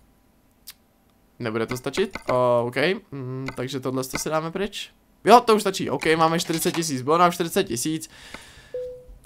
Nebude to stačit? Uh, OK, mm, takže tohle to si dáme pryč. Jo, to už stačí, OK, máme 40 tisíc, bylo nám 40 tisíc.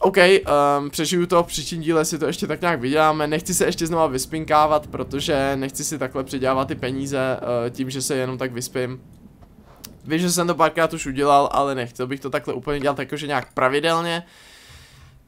OK, um, přežiju to, v příštím díle si to ještě tak nějak vyděláme, nechci se ještě znova vyspinkávat, protože nechci si takhle přidělávat ty peníze uh, tím, že se jenom tak vyspím. Vím, že jsem to párkrát už udělal, ale nechtěl bych to takhle úplně dělat jakože nějak pravidelně.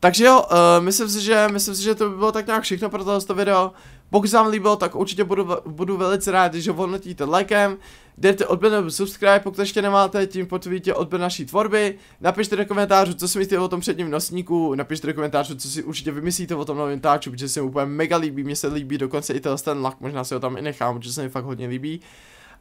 Takže jo, uh, myslím si, že, myslím si, že to by bylo tak nějak všechno pro tohle video. Pokud se vám líbilo, tak určitě budu, budu velice rád, když ho hodnotíte lajkem, dejte odběr nebo subscribe, pokud ještě nemáte, tím potvíte odběr naší tvorby, napište do komentářů, co si myslíte o tom předním nosníku, napište do komentářů, co si určitě vymyslíte o tom novém táču, protože se mi úplně mega líbí, mně se líbí dokonce i ten lak, možná si ho tam i nechám, protože se mi fakt hodně líbí.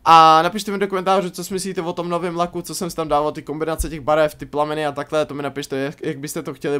A napište mi do komentářů, co si myslíte o tom novém laku, co jsem si tam dával, ty kombinace těch barev, ty plameny a takhle, to mi napište, jak, jak byste to chtěli,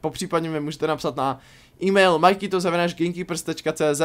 popřípadně mi můžete napsat na e-mail mikeyto.gamekeepers.cz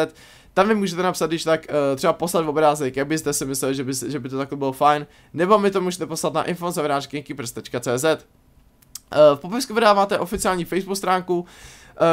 Tam mi můžete napsat, když tak uh, třeba poslat obrázek, jak byste si mysleli, že by, že by to takhle bylo fajn, nebo mi to můžete poslat na info.gamekeepers.cz uh, V popisku videa máte oficiální Facebook stránku, uh,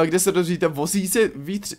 kde se dozvíte o víc,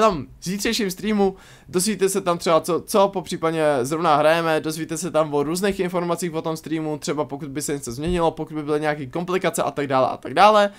tam zítřejším streamu, dozvíte se tam třeba co, co po případě zrovna hrajeme, dozvíte se tam o různých informacích o tom streamu, třeba pokud by se něco změnilo, pokud by byly nějaké komplikace a tak dále a tak dále.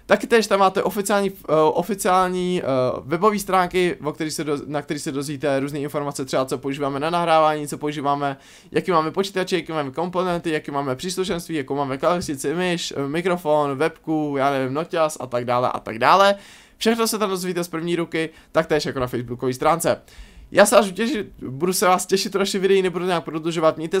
Taky tež tam máte oficiální, uh, oficiální uh, webové stránky, o který se do, na který se dozvíte různé informace, třeba co používáme na nahrávání, co používáme, jaký máme počítače, jaký máme komponenty, jaký máme příslušenství, jakou máme klávesnici, myš, mikrofon, webku, já nevím, noťas a tak dále a tak dále. Všechno se tam dozvíte z první ruky, taktéž jako na facebookové stránce. Já se až těšit, budu se vás těšit další videí, nebudu nějak prodlužovat, mějte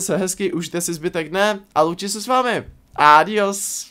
se hezky, užijte si zbytek dne a loučí se s vámi. Adios.